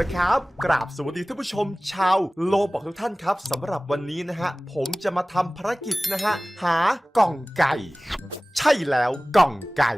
ละครับ กราบสวัสดีท่านผู้ชมชาวโลบอกทุกท่านครับสำหรับวันนี้นะฮะ ผมจะมาทำภารกิจนะฮะ หากล่องไก่ ใช่แล้วกล่องไก่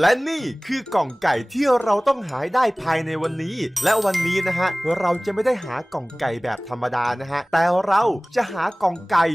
และนี่คือกล่องไก่ที่เราต้องหาได้ภายในวันนี้ และวันนี้นะฮะ เราจะไม่ได้หากล่องไก่แบบธรรมดานะฮะ แต่เราจะหากล่องไก่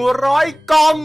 100 กล่อง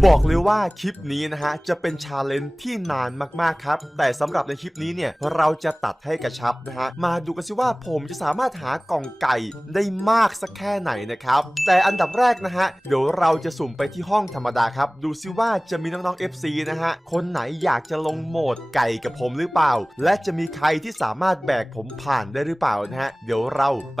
บอกเลยว่าคลิปนี้นะฮะจะเป็นชาเลนจ์ที่นานมากๆครับ แต่สำหรับในคลิปนี้เนี่ยเราจะตัดให้กระชับนะฮะมาดูกันสิว่าผมจะสามารถหากล่องไก่ได้มากสักแค่ไหนนะครับแต่อันดับแรกนะฮะเดี๋ยวเราจะสุ่มไปที่ห้องธรรมดาครับ ดูซิว่าจะมีน้องๆ FC นะฮะคนไหนอยากจะลงโหมดไก่กับผมหรือเปล่า และจะมีใครที่สามารถแบกผมผ่านได้หรือเปล่านะฮะเดี๋ยวเราไป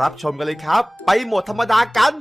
รับชมกันเลยครับ ไปโหมดธรรมดากัน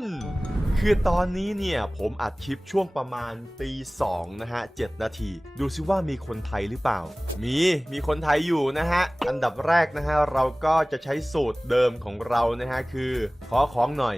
คือตอนนี้เนี่ยผมอัดคลิปช่วงประมาณตีสองนะฮะ7นาที ดูซิว่ามีคนไทยหรือเปล่า มีมีคนไทยอยู่นะฮะ อันดับแรกนะฮะ เราก็จะใช้สูตรเดิมของเรานะฮะ คือ ขอของหน่อย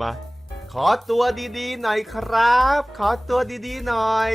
มา ขอตัวดีๆหน่อยครับ ขอตัวดีๆหน่อย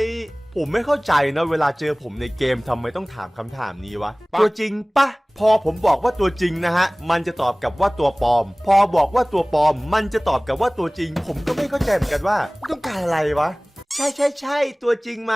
ผมไม่เข้าใจนะเวลาเจอผมในเกมทำไมต้องถามคำถามนี้วะ ตัวจริงปะพอผมบอกว่าตัวจริงนะฮะ มันจะตอบกลับว่าตัวปลอม พอบอกว่าตัวปลอม มันจะตอบกลับว่าตัวจริง ผมก็ไม่เข้าใจเหมือนกันว่า ต้องการอะไรวะ ใช่ใช่ใช่ตัวจริงไหม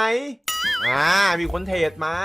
อ่ามีคนเทรดมา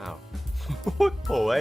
อ้าวโถ่ย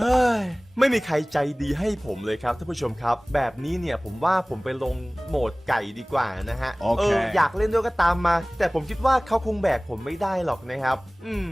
เฮ้ยไม่มีใครใจดีให้ผมเลยครับท่านผู้ชมครับ แบบนี้เนี่ยผมว่าผมไปลงโหมดไก่ดีกว่านะฮะ โอเคออยากเล่นด้วยก็ตามมา แต่ผมคิดว่าเขาคงแบกผมไม่ได้หรอกนะครับ อืม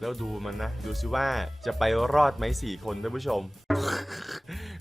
แล้วดูมันนะ ดูสิว่าจะไปรอดไหมสี่คนท่านผู้ชม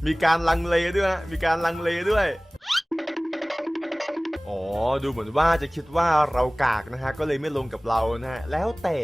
มีการลังเลด้วยนะมีการลังเลด้วย อ๋อ ดูเหมือนว่าจะคิดว่าเรากากนะฮะ ก็เลยไม่ลงกับเรานะฮะ แล้วแต่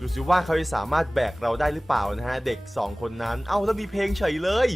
ดูสิว่าเขาจะสามารถแบกเราได้หรือเปล่านะฮะ เด็ก 2 คนนั้น เอ้าแล้วมีเพลงเฉยเลย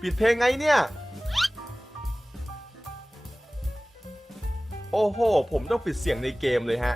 ปิดเพลงไงเนี่ย โอ้โห ผมต้องปิดเสียงในเกมเลยฮะ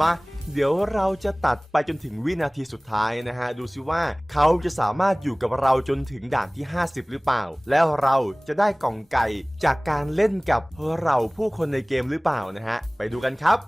มาเดี๋ยวเราจะตัดไปจนถึงวินาทีสุดท้ายนะฮะ ดูซิว่าเขาจะสามารถอยู่กับเราจนถึงด่านที่ 50 หรือเปล่า แล้วเราจะได้กล่องไก่จากการเล่นกับเราผู้คนในเกมหรือเปล่านะฮะ ไปดูกันครับ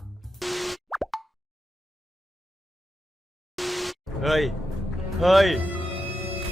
เฮ้ย เฮ้ย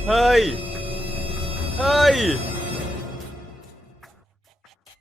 เฮ้ย เฮ้ย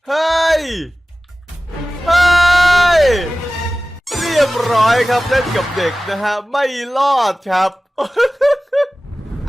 เฮ้ย เฮ้ย รียบร้อยครับเล่นกับเด็กนะฮะ ไม่รอดครับ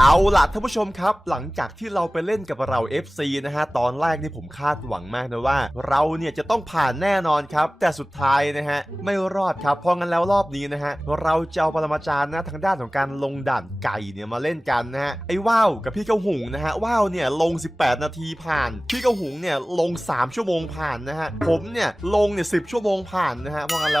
เอาล่ะท่านผู้ชมครับ หลังจากที่เราไปเล่นกับเรา FC นะฮะตอนแรกนี่ผมคาดหวังมากนะว่า เราเนี่ยจะต้องผ่านแน่นอนครับ แต่สุดท้ายนะฮะไม่รอดครับเพราะงั้นแล้วรอบนี้นะฮะเราจะเอาปรมาจารย์นะทางด้านของการลงด่านไก่เนี่ยมาเล่นกันนะฮะไอ้ว่าวกับพี่เกาหุงนะฮะว่าวเนี่ยลง 18 นาทีผ่าน พี่เกาหุงเนี่ยลง 3 ชั่วโมงผ่านนะฮะผมเนี่ยลงเนี่ยสิชั่วโมงผ่านนะฮะเพราะงั้นแล้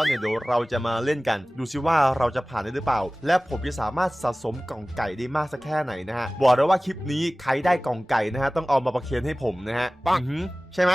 วเนี่ยเดี๋ยวเราจะมาเล่นกัน ดูซิว่าเราจะผ่านได้หรือเปล่า และผมจะสามารถสะสมกล่องไก่ได้มากสักแค่ไหนนะฮะบอกเลยว่าคลิปนี้ใครได้กล่องไก่นะฮะต้องเอามาประเคนให้ผมนะฮะปังใช่ไหม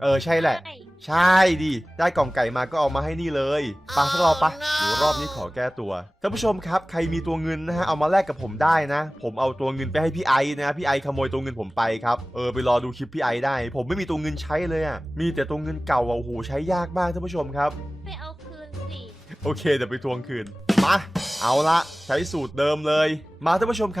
เออใช่แหละ ใช่ดิ ได้กล่องไก่มาก็เอามาให้นี่เลยไปะพวกเราปะเดี๋ยวรอบนี้ขอแก้ตัว ท่านผู้ชมครับ ใครมีตัวเงินนะฮะ เอามาแลกกับผมได้นะ ผมเอาตัวเงินไปให้พี่ไอนะ พี่ไอขโมยตัวเงินผมไปครับ เออไปรอดูคลิปพี่ไอได้ ผมไม่มีตัวเงินใช้เลยอะ มีแต่ตัวเงินเก่าอะโอ้โหใช้ยากมากท่านผู้ชมครับ ไปเอาคืนสิ โอเคเดี๋ยวไปทวงคืน มา เอาละใช้สูตรเดิมเลย มาท่านผู้ชมค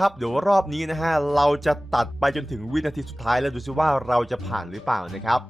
รับ เดี๋ยวรอบนี้นะฮะ เราจะตัดไปจนถึงวินาทีสุดท้ายแล้วดูซิว่าเราจะผ่านหรือเปล่านะครับ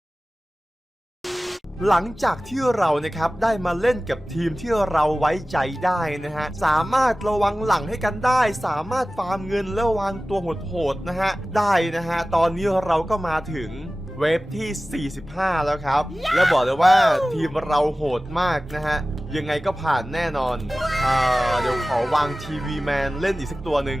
หลังจากที่เรานะครับได้มาเล่นกับทีมที่เราไว้ใจได้นะฮะสามารถระวังหลังให้กันได้ สามารถฟาร์มเงินและวางตัวโหดๆนะฮะได้นะฮะตอนนี้เราก็มาถึง เวฟที่ 45 แล้วครับ และบอกเลยว่าทีมเราโหดมากนะฮะ ยังไงก็ผ่านแน่นอนอ่าเดี๋ยวขอวางทีวีแมนเล่นอีกสักตัวหนึ่ง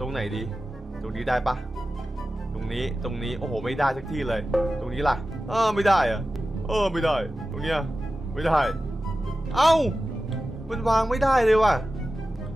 ตรงไหนดี ตรงนี้ได้ปะ ตรงนี้ ตรงนี้ โอ้โห ไม่ได้สักที่เลย ตรงนี้ล่ะ เออไม่ได้อะเออไม่ได้ ตรงเนี้ย ไม่ได้ เอ้า มันวางไม่ได้เลยว่ะ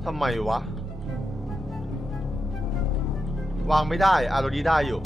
ทำไมวะ วางไม่ได้อะตรงนี้ได้อยู่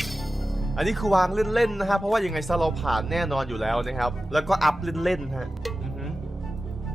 อันนี้คือวางเล่นๆนะฮะเพราะว่ายังไงซะเราผ่านแน่นอนอยู่แล้วนะครับ แล้วก็อัพเล่นๆฮะอือหือ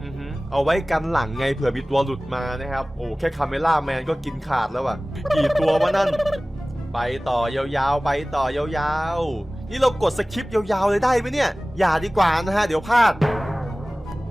อือหือเอาไว้กันหลังไงเผื่อมีตัวหลุดมานะครับ โอ้แค่คาเมล่าแมนก็กินขาดแล้ววะกี่ตัววะนั่น ไปต่อยาวๆ ไปต่อยาวๆ นี่เรากดสคริปต์ยาวๆเลยได้ไหมเนี่ย อย่าดีกว่านะฮะ เดี๋ยวพลาด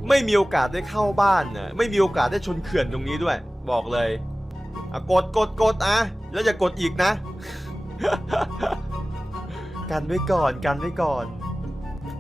ไม่มีโอกาสได้เข้าบ้านนะไม่มีโอกาสได้ชนเขื่อนตรงนี้ด้วย บอกเลยอะกดกดกดอะแล้วอย่ากดอีกนะ กันไว้ก่อนกันไว้ก่อน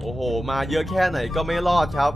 โอ้โห มาเยอะแค่ไหนก็ไม่รอดครับ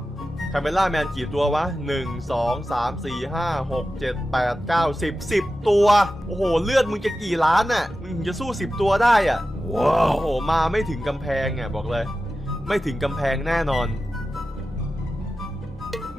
คาเมล่าแมนกี่ตัววะ 1 2 3 4 5 6 7 8 9 10 10 ตัว โอ้โห เลือดมึงจะกี่ล้านน่ะ มึงถึงจะสู้ 10 ตัวได้อะ ว้าว โอ้โห มาไม่ถึงกำแพงอะบอกเลย ไม่ถึงกำแพงแน่นอน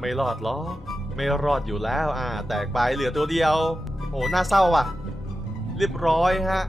ไม่รอดหรอกไม่รอดอยู่แล้ว อ่า แตกไปเหลือตัวเดียว โอ้โห น่าเศร้าว่ะ เรียบร้อยฮะ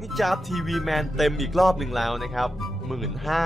นี่จับทีวีแมนเต็มอีกรอบหนึ่งแล้วนะครับหมื่นห้า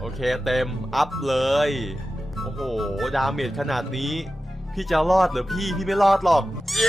โอเคเต็มอัพเลย โอ้โห ดาเมจขนาดนี้ พี่จะรอดหรือพี่ พี่ไม่รอดหรอก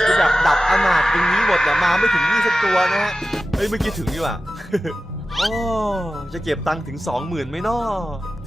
จะแบบดับอนาถตรงนี้หมดนะมาไม่ถึงนี่สักตัวนะฮะเฮ้ยเมื่อกี้ถึงนี่ว่ะโอ้จะเก็บตังค์ถึง20,000ไหมน้อ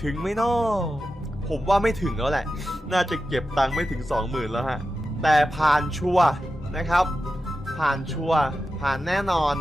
ถึงไหมน้อผมว่าไม่ถึงแล้วแหละ น่าจะเก็บตังค์ไม่ถึง20,000แล้วฮะ แต่ผ่านชัวนะครับ ผ่านชัวผ่านแน่นอน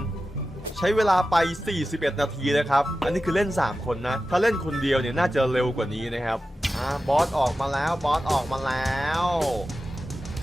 ใช้เวลาไป 41 นาทีนะครับ อันนี้คือเล่น 3 คนนะ ถ้าเล่นคนเดียวเนี่ยน่าจะเร็วกว่านี้นะครับ อ่าบอสออกมาแล้ว บอสออกมาแล้ว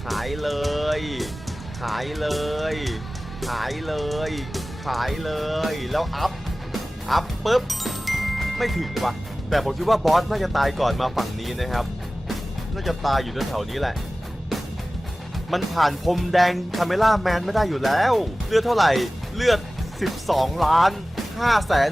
ขายเลย ขายเลย ขายเลย ขายเลย แล้วอัพ อัพปุ๊บ ไม่ถึงว่ะ แต่ผมคิดว่าบอสน่าจะตายก่อนมาฝั่งนี้นะครับ น่าจะตายอยู่แถวๆนี้แหละมันผ่านพรมแดงคาเมล่าแมนไม่ได้อยู่แล้ว เลือดเท่าไหร่ เลือด 12 ล้าน5แสน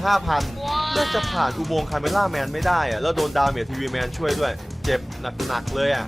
25,000น่าจะผ่านอุโมงค์คาเมล่าแมนไม่ได้อะแล้วโดนดาเมจทีวีแมนช่วยด้วย เจ็บหนักๆเลยอะ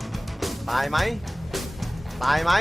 ตายไหม ตายไหม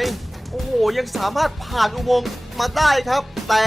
โอ้โห ยังสามารถผ่านอุโมงค์มาได้ครับ แต่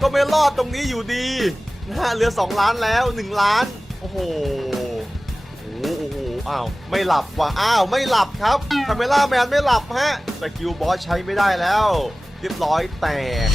ก็ไม่รอดตรงนี้อยู่ดีนะฮะเหลือ 2 ล้านแล้ว 1 ล้าน โอ้โหโอ้โหโอ้โหอ้าว ไม่หลับว่ะ อ้าว ไม่หลับครับคาเมล่าแมนไม่หลับฮะสกิลบอสใช้ไม่ได้แล้ว เรียบร้อยแตก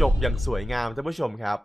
จบอย่างสวยงามท่านผู้ชมครับ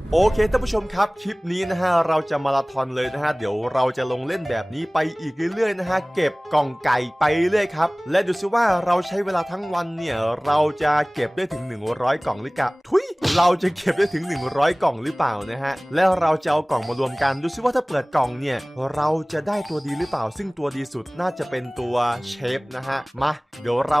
โอเคท่านผู้ชมครับ คลิปนี้นะฮะเราจะมาราธอนเลยนะฮะเดี๋ยวเราจะลงเล่นแบบนี้ไปอีกเรื่อยๆนะฮะเก็บกล่องไก่ไปเรื่อยครับ และดูซิว่าเราใช้เวลาทั้งวันเนี่ยเราจะเก็บได้ถึง 100 กล่องหรือกะทุย เราจะเก็บได้ถึง 100 กล่องหรือเปล่านะฮะ แล้วเราจะเอากล่องมารวมกันดูซิว่าถ้าเปิดกล่องเนี่ย เราจะได้ตัวดีหรือเปล่า ซึ่งตัวดีสุดน่าจะเป็นตัวเชฟนะฮะ มา เดี๋ยวเรา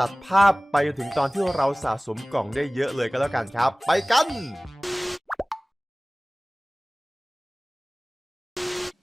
ตัดภาพไปจนถึงตอนที่เราสะสมกล่องได้เยอะเลยก็แล้วกันครับ ไปกัน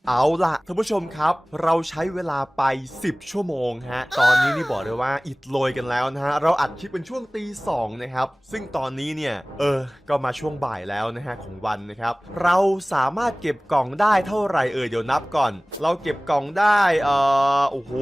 เอาล่ะท่านผู้ชมครับ เราใช้เวลาไป 10 ชั่วโมงฮะ ตอนนี้นี่บอกเลยว่าอิดโรยกันแล้วนะฮะ เราอัดคลิปเป็นช่วงตีสองนะครับ ซึ่งตอนนี้เนี่ย เออ ก็มาช่วงบ่ายแล้วนะฮะของวันนะครับ เราสามารถเก็บกล่องได้เท่าไหร่เอ่ยเดี๋ยวนับก่อน เราเก็บกล่องได้ เอ่อโอ้โห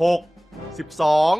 6 12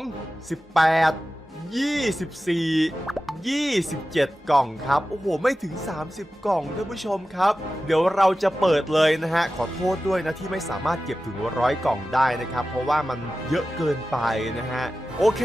18 24 27 กล่องครับ โอ้โห ไม่ถึง 30 กล่องท่านผู้ชมครับ เดี๋ยวเราจะเปิดเลยนะฮะ ขอโทษด้วยนะที่ไม่สามารถเก็บถึงร้อยกล่องได้นะครับ เพราะว่ามันเยอะเกินไปนะฮะ โอเค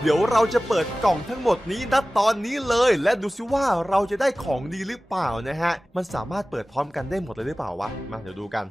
เดี๋ยวเราจะเปิดกล่องทั้งหมดนี้ณตอนนี้เลย และดูซิว่าเราจะได้ของดีหรือเปล่านะฮะ มันสามารถเปิดพร้อมกันได้หมดเลยหรือเปล่าวะ มาเดี๋ยวดูกัน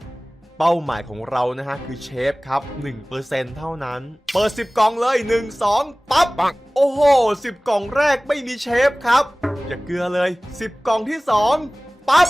เป้าหมายของเรานะฮะ คือเชฟครับ 1%เท่านั้น เปิด 10 กล่องเลย 1 2 ปั๊บ โอ้โห 10 กล่องแรกไม่มีเชฟครับ อย่าเกลือเลย 10 กล่องที่ 2 ปั๊บ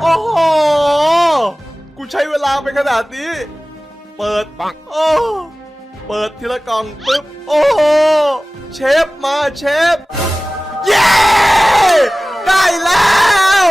โอ้โห กูใช้เวลาไปขนาดนี้ เปิดปักโอ้เปิดทีละกล่องปึ๊บ โอ้โห เชฟมาเชฟ เย้ ได้แล้ว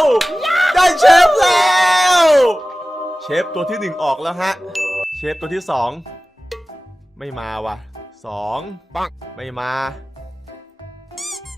ได้เชฟแล้วเชฟตัวที่หนึ่งออกแล้วฮะ เชฟตัวที่สองไม่มาว่ะสองปังไม่มา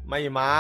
ไม่มา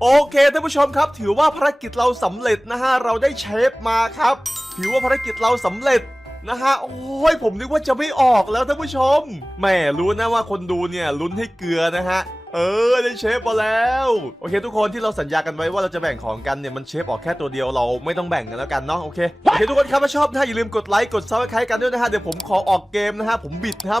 โอเคท่านผู้ชมครับ ถือว่าภารกิจเราสำเร็จนะฮะ เราได้เชฟมาครับ ถือว่าภารกิจเราสำเร็จนะฮะ โอ้ยผมนึกว่าจะไม่ออกแล้วท่านผู้ชมแหม่รู้นะว่าคนดูเนี่ยลุ้นให้เกลือนะฮะเออได้เชฟมาแล้วโอเค ทุกคนที่เราสัญญากันไว้ว่าเราจะแบ่งของกันเนี่ยมันเชฟออกแค่ตัวเดียวเราไม่ต้องแบ่งกันแล้วกันเนาะโอเคโอเคทุกคนครับถ้าชอบนะอย่าลืมกดไลค์กดซับสไครต์กันด้วยนะฮะเดี๋ยวผมขอออกเกมนะฮะผมบิดนะฮะ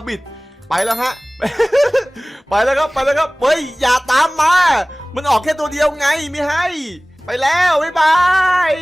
บิดไปแล้วฮะ ไปแล้วครับไปแล้วครับเฮ้ยอย่าตามมา มันออกแค่ตัวเดียวไงไม่ให้ ไปแล้วบ๊ายบาย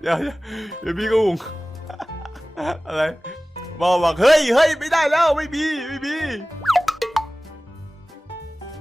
เดี๋ยวเดี๋ยวพี่ก็งงอะไรบอกบอกเฮ้ยเฮ้ยไม่ได้แล้วไม่มีไม่มี